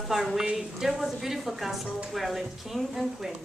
Far away, there was a beautiful castle where lived king and queen.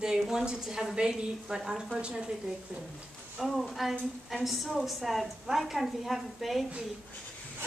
They wanted to have a baby, but unfortunately they couldn't. Oh, I'm I'm so sad. Why can't we have a baby?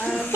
Um,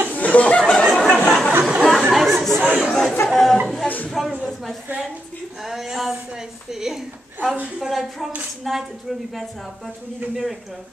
I'm so sorry, but uh, we have a problem with my friend. Oh yes, I see. Um, but I promise tonight it will be better. But we need a miracle.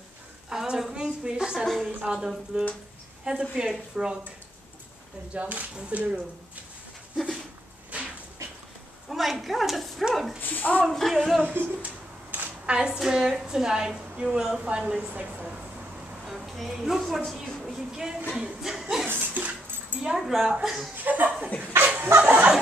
After Oh. Queen's wish, suddenly out of blue, had appeared frog and jumped into the room. Oh my God, a frog! Oh, here, look. I swear tonight you will finally success. Okay. Look what you you gave me. Viagra.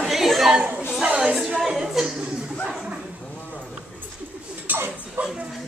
Okay then. So let's try it.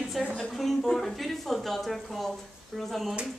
Later, a queen bore a beautiful daughter called Rosamund,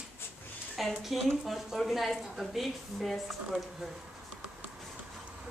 and king organized a big feast for her.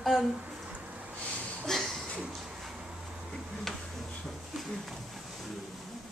Um.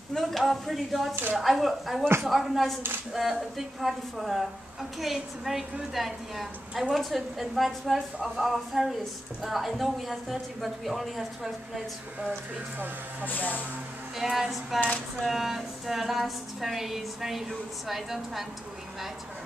Look, our pretty daughter. I will. I want to organize a, uh, a big party for her. Okay, it's a very good idea. I want to invite 12 of our fairies. Uh, I know we have 30, but we only have 12 plates uh, to eat from, from there. Yes, but uh, the last fairy is very rude, so I don't want to invite her.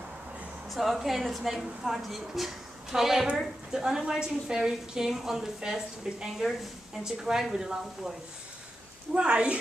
So, okay, let's make a party. However, the uninviting fairy came on the feast with anger, and she cried with a loud voice. Why?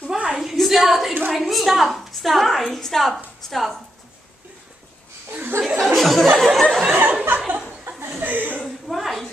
Why? You Stop. didn't invite me. Stop! Stop! Why? Stop! Stop! Why?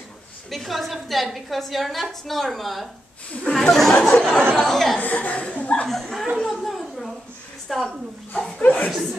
Because of that, because you're not normal. Yes. I'm not normal. Stop! Of course.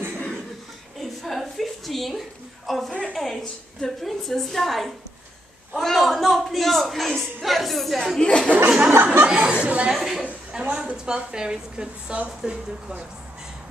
if her 15 of her age, the princess die. Oh No, no, no, please, no. please. Don't do that. And one of the twelve fairies could solve the, the corpse.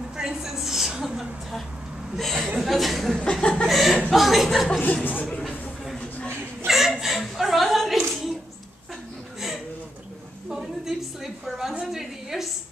The princess shall not die. for 100 years. Fall in a deep sleep for 100 um, years.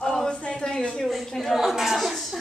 Oh, oh thank, you. Thank you very much.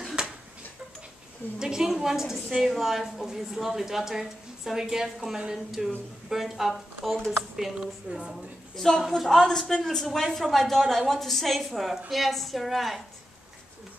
The king wanted to save the life of his lovely daughter, so he gave command to burn up all the spindles around. So town. put all the spindles away from my daughter. I want to save her. Yes, you're right.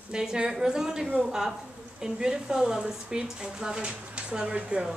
Later, Rosamund grew up in beautiful, lovely, sweet, and clever, clever girl.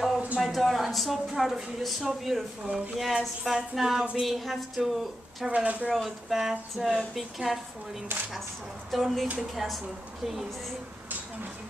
Oh, my daughter, I'm so proud of you. You're so beautiful. Yes, but now we have to travel abroad, but uh, be careful in the castle, Don't leave the castle. please. Thank you.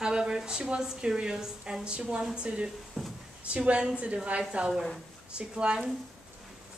However, she was curious and she went to the she went to the high tower. She climbed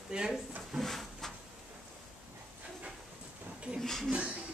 stairs.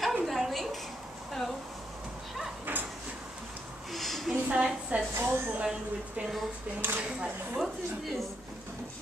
Come, darling. Oh. Inside sat old woman with spindles spinning inside. What is this?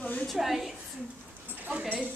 Will you try it? Okay.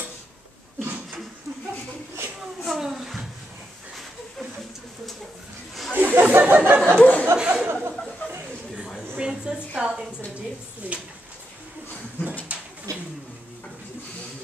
Princess fell into deep sleep.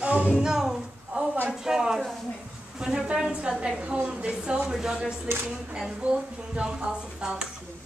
Oh no. Oh my god. When her parents got back home, they saw her daughter sleeping and the whole kingdom also fell asleep.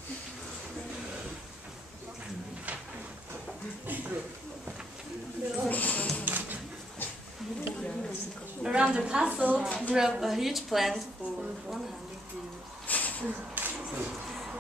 Around the castle grew up a huge plant for 100 years.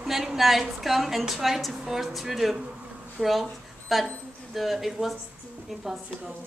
Many knights come and try to force through the growth, but the, it was impossible.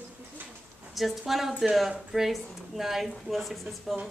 Just one of the brave knights was successful.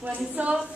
When he saw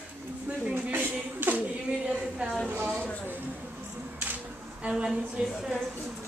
Sleeping Beauty, he immediately fell in love. And when he kissed her,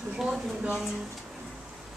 the whole kingdom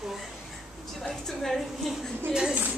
Would you like to marry me? Yes.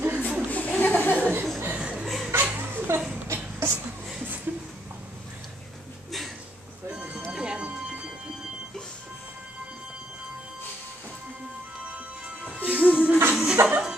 yeah.